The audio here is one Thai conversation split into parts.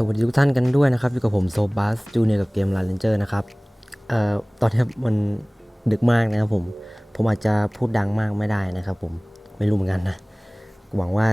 สวัสดีทุกท่านกันด้วยนะครับ อยู่กับผมโซบัสจูเนียกับเกมลาเลนเจอร์นะครับเอ่อตอนนี้มันดึกมากนะครับผม ผมอาจจะพูดดังมากไม่ได้นะครับผมไม่รู้เหมือนกันนะ หวังว่า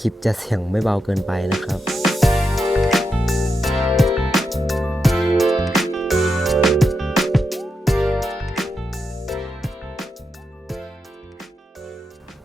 คลิปจะเสียงไม่เบาเกินไปนะครับ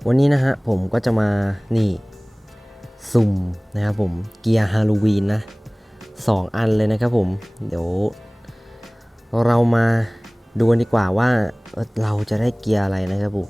วันนี้นะฮะผมก็จะมานี่ สุ่มนะครับผมเกียร์ฮาโลวีนนะ สองอันเลยนะครับผม เดี๋ยว เรามาดูกันดีกว่าว่าเราจะได้เกียร์อะไรนะครับผม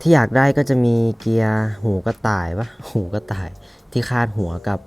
ที่อยากได้ก็จะมีเกียร์หูกระต่ายปะหูกระต่ายที่คาดหัวกับ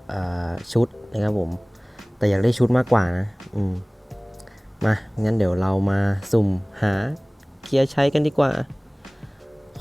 ชุดนะครับผม แต่อยากได้ชุดมากกว่านะ อืม มา งั้นเดี๋ยวเรามาสุ่มหาเกียร์ใช้กันดีกว่า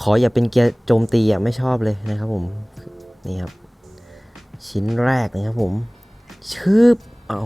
ขออย่าเป็นเกียร์โจมตีอะไม่ชอบเลยนะครับผม นี่ครับ ชิ้นแรกนะครับผม ชืบเอา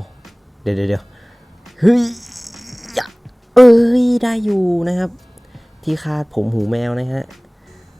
เดี๋ยวเดี๋ยวเดี๋ยวเฮ้ยเอ้ยได้อยู่นะครับ ที่คาดผมหูแมวนะฮะ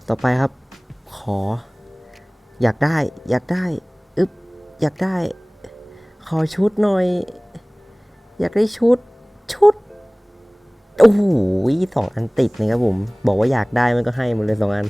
ต่อไปครับ ขอ อยากได้ อยากได้อึ๊บอยากได้ ขอชุดหน่อย อยากได้ชุด ชุดโอ้โหสองอันติดนะครับผม บอกว่าอยากได้มันก็ให้หมดเลยสองอัน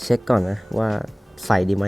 เช็คก่อนนะว่าใส่ดีไหม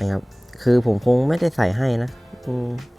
นะครับ คือผมคงไม่ได้ใส่ให้นะ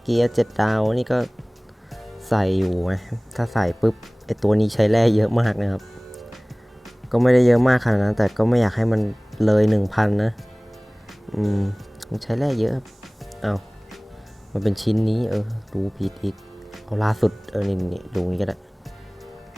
เกียร์เจ็ดดาวนี่ก็ใส่อยู่ไงถ้าใส่ปุ๊บไอตัวนี้ใช้แร่เยอะมากนะครับ ก็ไม่ได้เยอะมากขนาดนั้น แต่ก็ไม่อยากให้มันเลยหนึ่งพันนะอืมใช้แร่เยอะเอามันเป็นชิ้นนี้ เออ ดูผิดอีกเอาล่าสุดเออนี่นี่ดูนี้ก็ได้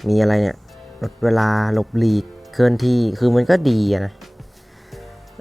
มีอะไรเนี่ยลดเวลาหลบหลีกเคลื่อนที่คือมันก็ดีอะนะ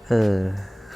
เออ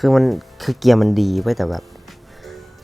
คือมันคือเกียร์มันดีไว้ยแต่แบบ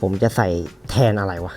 ผมจะใส่แทนอะไรวะ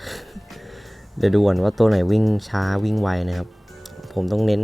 เดี๋ยวดูก่อนว่าตัวไหนวิ่งช้าวิ่งไวนะครับ ผมต้องเน้น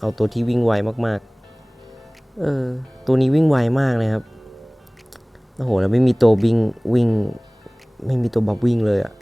เอาตัวที่วิ่งไวมากๆ เออ ตัวนี้วิ่งไวมากเลยครับ โอ้โห แล้วไม่มีตัววิ่งวิ่ง ไม่มีตัวบับวิ่งเลยอะ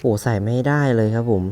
โอ้ใส่ไม่ได้เลยครับผม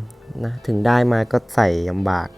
นะถึงได้มาก็ใส่ลำบาก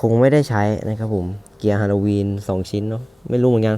คงไม่ได้ใช้นะครับผม เกียร์ฮาโลวีน 2 ชิ้นเนาะไม่รู้เหมือนกัน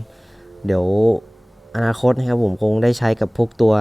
เดี๋ยวอนาคตนะครับผมคงได้ใช้กับพวกตัว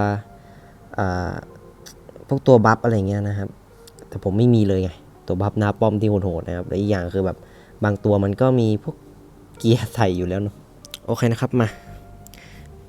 พวกตัวบัฟอะไรเงี้ยนะครับ แต่ผมไม่มีเลยไง ตัวบัฟหนาป้อมที่โหดๆนะครับและอีกอย่างคือแบบบางตัวมันก็มีพวกเกียร์ใส่อยู่แล้วเนาะโอเคนะครับมา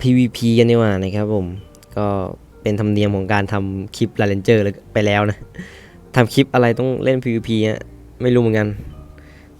PVP กันดีกว่านะครับผม ก็เป็นธรรมเนียมของการทำคลิปลาเลนเจอร์ไปแล้วนะทำคลิปอะไรต้องเล่น PVP อะไม่รู้เหมือนกัน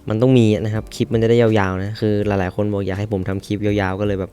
มันต้องมีนะครับคลิปมันจะได้ยาวๆนะคือหลายๆคนบอกอยากให้ผมทำคลิปยาวๆก็เลยแบบ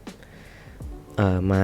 เอ่อมา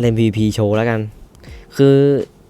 เล่น PVP โชว์แล้วกัน คือ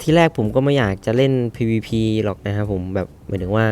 ที่แรกผมก็ไม่อยากจะเล่น PVP หรอกนะครับผมแบบหมายถึงว่า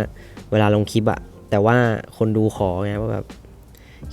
เวลาลงคลิปอะแต่ว่าคนดูขอไงว่าแบบ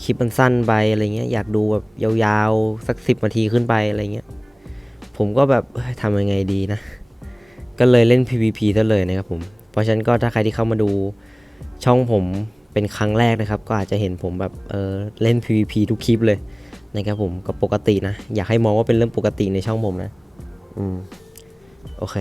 คลิปมันสั้นไปอะไรเงี้ยอยากดูแบบยาวๆสักสิบนาทีขึ้นไปอะไรเงี้ยผมก็แบบทำยังไงดีนะ ก็เลยเล่น PVP ซะเลยนะครับผม เพราะฉะนั้นก็ถ้าใครที่เข้ามาดูช่องผม เป็นครั้งแรกนะครับ ก็อาจจะเห็นผมแบบเออเล่น PVP ทุกคลิปเลยนะครับผมก็ปกตินะ อยากให้มองว่าเป็นเรื่องปกติในช่องผมนะ อืม โอเค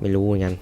ไม่รู้เหมือนกัน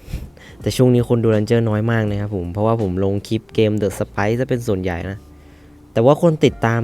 แต่ช่วงนี้คนดูรันเจอร์น้อยมากนะครับผม เพราะว่าผมลงคลิปเกม The Spice จะเป็นส่วนใหญ่นะ แต่ว่าคนติดตาม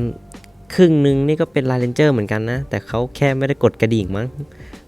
ครึ่งหนึงนี่ก็เป็นไลาเรนเจอร์เหมือนกันนะ แต่เขาแค่ไม่ได้กดกระดิ่งมั้ง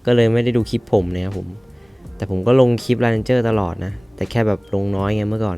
ก็เลยไม่ได้ดูคลิปผมนะครับผม แต่ผมก็ลงคลิปไลาเรนเจอร์ตลอดนะ แต่แค่แบบลงน้อยไงเมื่อก่อน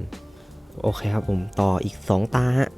โอเคครับผมต่ออีก 2 ตาฮะ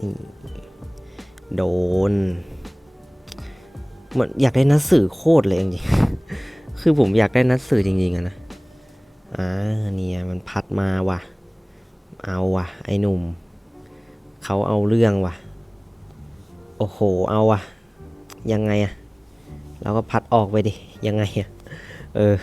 นี่โดนเหมือนอยากได้นังสือโคตรเลยจริงๆคือผมอยากได้นังสือจริงๆอะนะอ่าเนี่ยมันพัดมาว่ะ เอาว่ะ ไอ้หนุ่มเขาเอาเรื่องว่ะ โอ้โหเอาว่ะ ยังไงอะเราก็พัดออกไปดิยังไงอะเออ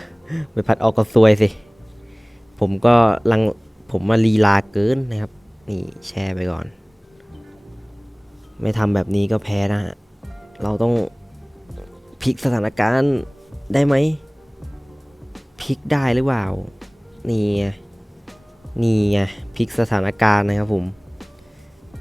ไปพัดออกก็ซวยสิ ผมก็ลัง ผมมาลีลาเกินนะครับ นี่แชร์ไปก่อน ไม่ทำแบบนี้ก็แพ้นะฮะ เราต้องพลิกสถานการณ์ได้ไหมพลิกได้หรือเปล่า นี่ไงนี่ไงพลิกสถานการณ์นะครับผม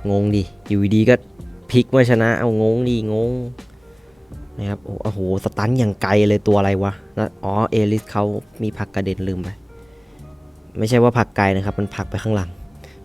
งงดิ อยู่ดีๆก็พลิกมาชนะ เอางงดิ งง นะครับ โอ้โห สตันอย่างไกลเลยตัวอะไรวะ อ๋อ เอลิสเขามีผักกระเด็นลืมไป ไม่ใช่ว่าผักไกลนะครับ มันผักไปข้างหลัง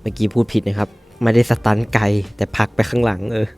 เมื่อกี้พูดผิดนะครับ ไม่ได้สตันไกลแต่ผักไปข้างหลัง เออ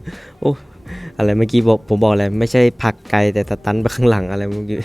โอ้อะไรเมื่อกี้บอกผมบอกอะไรไม่ใช่ผักไกลแต่สตันไปข้างหลังอะไรเมื่อกี้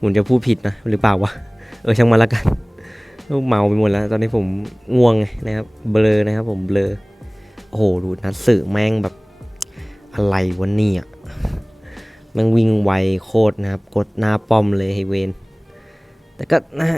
ผมจะพูดผิดนะหรือเปล่าวะเออช่างมันละกันเมาไปหมดแล้ว ตอนนี้ผมง่วงนะครับเบลอนะครับ ผมเบลอโอ้โหดูนัดสื่อแม่งแบบอะไรวะเนี่ยแม่งวิ่งไวโคตรนะครับ กดหน้าป้อมเลยไฮเวนแต่ก็นะ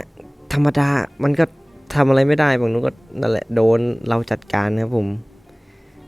ธรรมดา มันก็ทำอะไรไม่ได้บางนู้นก็นั่นแหละโดนเราจัดการนะครับผม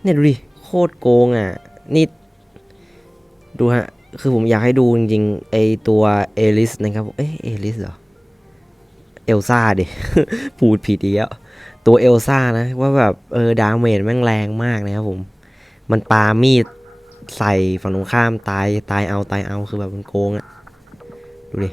เนี่ยดูดิ โคตรโกงอะ นี่ ดูฮะ คือผมอยากให้ดูจริงๆ ไอตัวเอลิสนะครับผมเอ้ยเอลิสเหรอ เอลซ่าดิ พูดผิดอีกแล้วตัวเอลซ่านะ ว่าแบบ เออ ดาเมจแม่งแรงมากนะครับผม มันปามีดใส่ฝั่งตรงข้ามตายตายเอาตายเอาคือแบบมันโกงอะดูดิ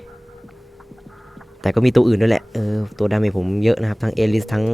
แต่ก็มีตัวอื่นด้วยแหละ เออ ตัวดาเมจผมเยอะนะครับ ทั้งเอลิสทั้ง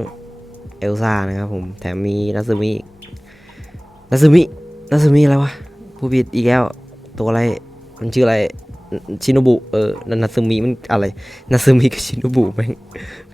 เอลซ่านะครับผม แถมมีนัซึมินัซึมินัซึมิอะไรวะ ผู้ผิดอีกแล้ว ตัวอะไร มันชื่ออะไร ชินโนบุ เออนัซึมิมันอะไร นัซึมิกับชินโนบุแม่ง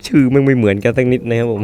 ชื่อแม่งไม่เหมือนกันตั้งนิดนะครับผม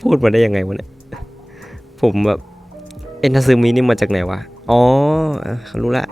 พูดมาได้ยังไงวะเนี่ย ผมแบบ เอ็นนัซึมินี่มาจากไหนวะ อ๋อ รู้ละ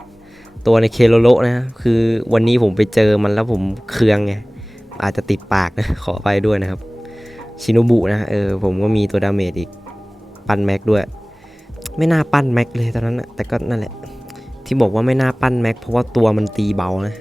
ตัวในเคโลโลนะคือวันนี้ผมไปเจอมันแล้วผมเคืองไงอาจจะติดปากนะ ขอไปด้วยนะครับ ชินโนบุนะเออผมก็มีตัวดาเมจอีก ปั้นแม็กด้วย ไม่น่าปั้นแม็กเลยตอนนั้นนะแต่ก็นั่นแหละ ที่บอกว่าไม่น่าปั้นแม็กเพราะว่าตัวมันตีเบานะ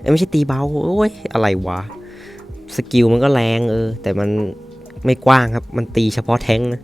เอ้ยไม่ใช่ตีเบาโอ้ยอะไรวะสกิลมันก็แรงเออ แต่มันไม่กว้างครับ มันตีเฉพาะแท้งนะ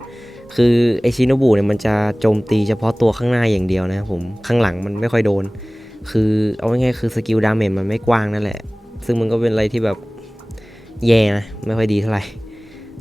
คือไอชิโนบุเนี่ยมันจะโจมตีเฉพาะตัวข้างหน้าอย่างเดียวนะครับผมข้างหลังมันไม่ค่อยโดน คือเอาง่ายๆคือสกิลดาเมจมันไม่กว้างนั่นแหละ ซึ่งมันก็เป็นอะไรที่แบบแย่นะ ไม่ค่อยดีเท่าไหร่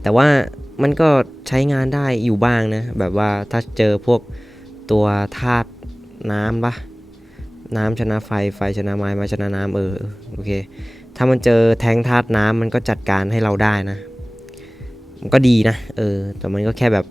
แต่ว่ามันก็ใช้งานได้อยู่บ้างนะ แบบว่าถ้าเจอพวกตัวธาตุน้ำปะน้ำชนะไฟ ไฟชนะไม้ไม้ชนะน้ำเออโอเค ถ้ามันเจอแทงธาตุน้ำมันก็จัดการให้เราได้นะ มันก็ดีนะ เออ แต่มันก็แค่แบบ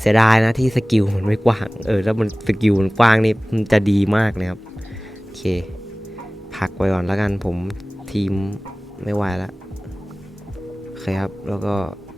เสียดายนะที่สกิลมันไม่กว้าง เออ แล้วมันสกิลมันกว้างนี่มันจะดีมากนะครับ เค พักไว้ก่อนแล้วกันผมทีมไม่ไหวแล้วโอเคครับ แล้วก็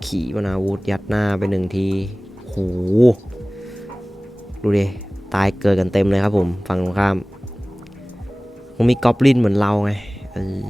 ขี่วนาวุธยัดหน้าไปหนึ่งทีโหดูดิ ตายเกิดกันเต็มเลยครับผมฝั่งตรงข้ามคงมีกอบลินเหมือนเราไงเออ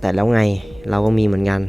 แต่แล้วไงเราก็มีเหมือนกัน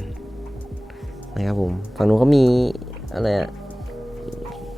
นะครับผมฝั่งนู้นก็มีอะไรอะ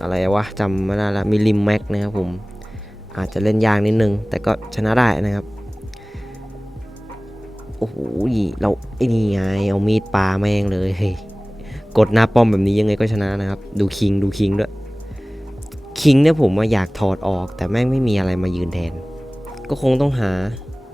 อะไรวะจำไม่ได้ละมีริมแม็กนะครับผม อาจจะเล่นยากนิดนึง แต่ก็ชนะได้นะครับ โอ้โหเราไอ้นี่ไง เอามีดปาแม่งเลยเฮ้ยกดหน้าป้อมแบบนี้ยังไงก็ชนะนะครับ ดูคิงดูคิงด้วย คิงเนี่ยผมว่าอยากถอดออก แต่แม่งไม่มีอะไรมายืนแทน ก็คงต้องหา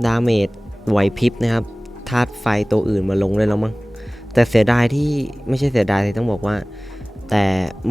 ดาเมจไหวพริบนะครับธาตุไฟตัวอื่นมาลงเลยแล้วมั้งแต่เสียดายที่ไม่ใช่เสียดายที่ต้องบอกว่า แต่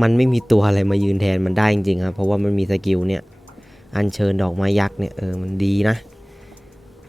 มันไม่มีตัวอะไรมายืนแทนมันได้จริงๆครับเพราะว่ามันมีสกิลเนี่ย อัญเชิญดอกไม้ยักษ์เนี่ยเออมันดีนะ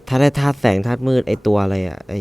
ถ้าได้ธาตุแสงธาตุมืดไอตัวอะไรอะไอ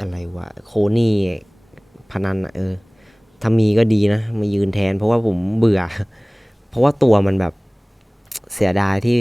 อะไรวะโคนี่พนันอะเออถ้ามีก็ดีนะมายืนแทน เพราะว่าผมเบื่อ เพราะว่าตัวมันแบบเสียดายที่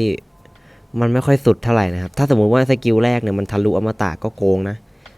มันไม่ค่อยสุดเท่าไหร่นะครับ ถ้าสมมุติว่าสกิลแรกเนี่ยมันทะลุอมตะก็โกงนะ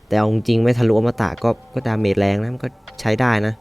แต่เอาจริงไม่ทะลุอมตะก็ก็ดาเมจแรงนะมันก็ใช้ได้นะ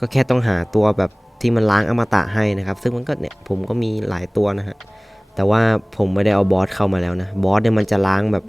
ก็แค่ต้องหาตัวแบบที่มันล้างอมตะให้นะครับ ซึ่งมันก็เนี่ยผมก็มีหลายตัวนะฮะ แต่ว่าผมไม่ได้เอาบอสเข้ามาแล้วนะ บอสเนี่ยมันจะล้างแบบ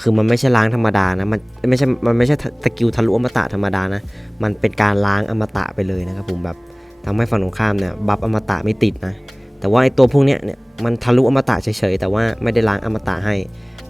คือมันไม่ใช่ล้างธรรมดานะ มันไม่ใช่ มันไม่ใช่สกิลทะลุอมตะธรรมดานะ มันเป็นการล้างอมตะไปเลยนะครับผมแบบทำให้ฝั่งตรงข้ามเนี่ยบัฟอมตะไม่ติดนะ แต่ว่าไอตัวพวกเนี้ยเนี่ยมันทะลุอมตะเฉยๆแต่ว่าไม่ได้ล้างอมตะให้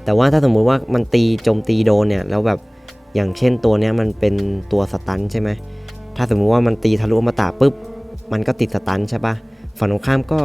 แต่ว่าถ้าสมมุติว่ามันตีโจมตีโดนเนี่ยแล้วแบบอย่างเช่นตัวเนี้ยมันเป็นตัวสตันใช่ไหมถ้าสมมุติว่ามันตีทะลุอมตะปุ๊บมันก็ติดสตันใช่ปะฝั่งตรงข้ามก็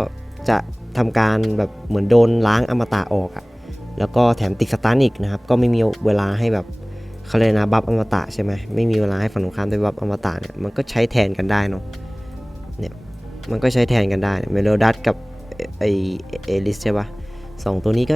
จะทำการแบบเหมือนโดนล้างอมตะออกอะแล้วก็แถมติดสตันอีกนะครับ ก็ไม่มีเวลาให้แบบเขาเลยนะบัฟอมตะใช่ไหมไม่มีเวลาให้ฝั่งตรงข้ามได้บัฟอมตะเนี่ยมันก็ใช้แทนกันได้เนาะเนี่ยมันก็ใช้แทนกันได้เมโลดัสกับไอเอลิสใช่ปะสองตัวนี้ก็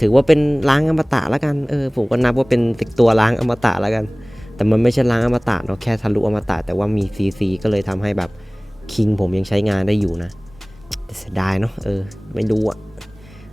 ถือว่าเป็นล้างอมตะแล้วกันเออผมก็นับว่าเป็นตัวล้างอมตะแล้วกัน แต่มันไม่ใช่ล้างอมตะเนาะแค่ทะลุอมตะแต่ว่ามีซีซีก็เลยทำให้แบบคิงผมยังใช้งานได้อยู่นะ เสียดายเนาะเออไม่รู้อะ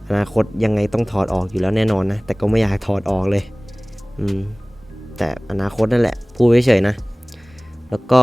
อนาคตยังไงต้องถอดออกอยู่แล้วแน่นอนนะแต่ก็ไม่อยากถอดออกเลย อืมแต่อนาคตนั่นแหละพูดเฉยๆนะ แล้วก็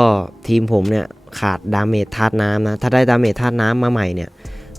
ทีมผมเนี่ยขาดดาเมจธาตุน้ำนะ ถ้าได้ดาเมจธาตุน้ำมาใหม่เนี่ย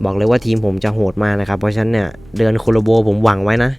บอกเลยว่าทีมผมจะโหดมากนะครับ เพราะฉะนั้นเนี่ยเดือนโคโลโบผมหวังไว้นะ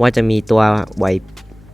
ว่าจะมีตัวไหว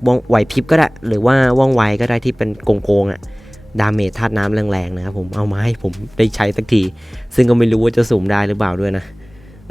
ว่องไหวพริบก็ได้ หรือว่าว่องไวก็ได้ที่เป็นโกงๆอะ ดาเมจธาตุน้ำแรงๆนะครับผมเอามาให้ผมได้ใช้สักที ซึ่งก็ไม่รู้ว่าจะสุ่มได้หรือเปล่าด้วยนะ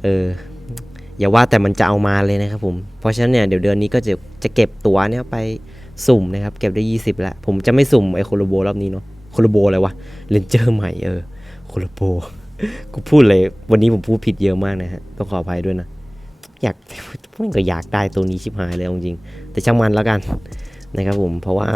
เออ อย่าว่าแต่มันจะเอามาเลยนะครับผมเพราะฉะนั้นเนี่ยเดี๋ยวเดือนนี้ก็จะจะเก็บตัวเนี่ยไปสุ่มนะครับ เก็บได้ 20 แล้ว ผมจะไม่สุ่มไอ้โคโลโบรอบนี้เนาะโคโลโบอะไรวะเลนเจอร์ใหม่เออโคโลโบกูพูดเลย วันนี้ผมพูดผิดเยอะมากนะฮะต้องขออภัยด้วยนะอยากมันก็อยากได้ตัวนี้ชิบหายเลยจริงแต่ช่างมันแล้วกันนะครับผมเพราะว่า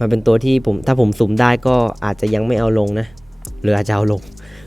มันเป็นตัวที่ผมถ้าผมสุ่มได้ก็อาจจะยังไม่เอาลงนะ หรืออาจจะเอาลง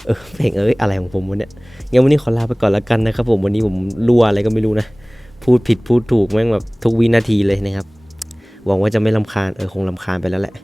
เออเพลงเอ้ยอะไรของผมวะเนี้ยงั้นวันนี้ขอลาไปก่อนแล้วกันนะครับผมวันนี้ผมรั่วอะไรก็ไม่รู้นะ พูดผิดพูดถูกแม่งแบบทุกวินาทีเลยนะครับ หวังว่าจะไม่ลำคาญเออคงลำคาญไปแล้วแหละ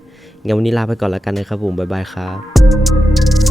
งั้นวันนี้ลาไปก่อนแล้วกันนะครับผมบ๊ายบายครับ